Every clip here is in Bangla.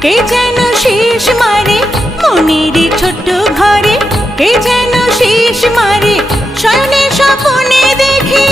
কে যেন শেষ মারে? মনির ছোট্ট ঘরে কে যেন শেষ মারে? শয়নে সপনে দেখি।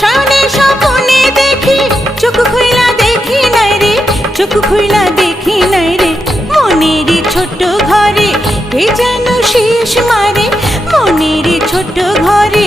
শয়নে স্বপনে দেখি। চোখ খুইলা দেখি নাই রে, চোখ খুইলা দেখি নাই রে। মনির ছোট্ট ঘরে কে যেন শেষ মারে? মনির ছোট্ট ঘরে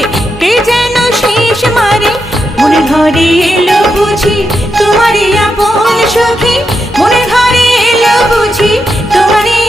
ঘরে এলো বুঝি, তোমারই আপন সখী। মনে ঘরে এলো বুঝি, তোমারই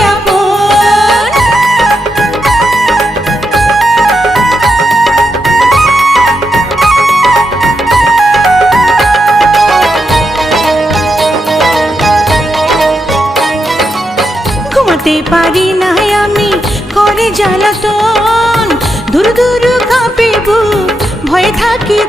ঘুমাতে পারি না আমি করে জ্বালা তো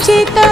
থাকি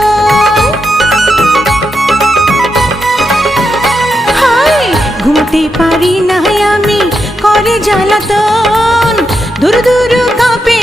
হায় ঘুমতে পারি না আমি করে জ্বালাতন। দূর দূর কাঁপে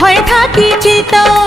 ভয় থাকি চেতন।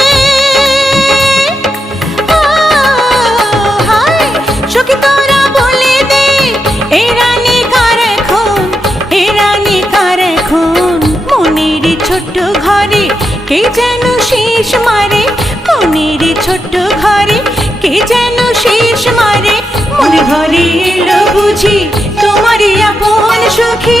কে যেন শীষ মারে? মনের ছোট্ট ঘরে কে যেন শেষ মারে? মনে ঘরে এলো বুঝি তোমারই আপন সখী।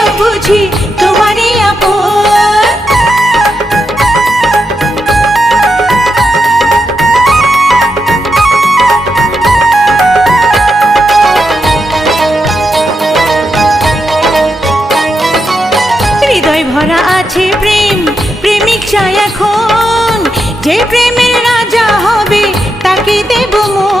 হৃদয় ভরা আছে প্রেম প্রেমিক চাই এখন। যে প্রেমের রাজা হবে তাকে দেব মন।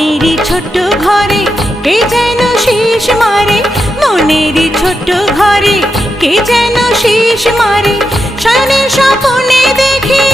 মনেরই ছোট্ট ঘরে, কে যেন শীষ মারে? মনেরই ছোট্ট ঘরে, কে যেন শীষ মারে? শয়নে স্বপনে দেখি।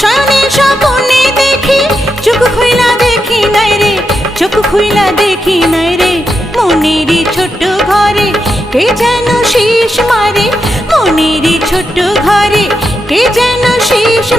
শয়নে স্বপনে দেখি। চোখ খুইলা দেখি নাই রে, চোখ খুইলা দেখি নাই রে। মনেরই ছোট্ট ঘরে, কে যেন শীষ মারে? মনেরই ছোট্ট ঘরে, কে যেন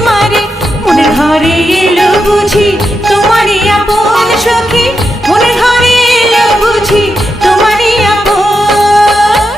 মারে মনে ঘরে এলো বুঝি, তোমারই আপন সখী। মনে ঘরে এলো বুঝি, তোমারই আপন।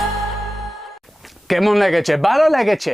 কেমন লেগেছে? ভালো লেগেছে?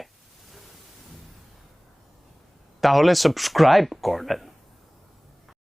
তাহলে সাবস্ক্রাইব করবেন।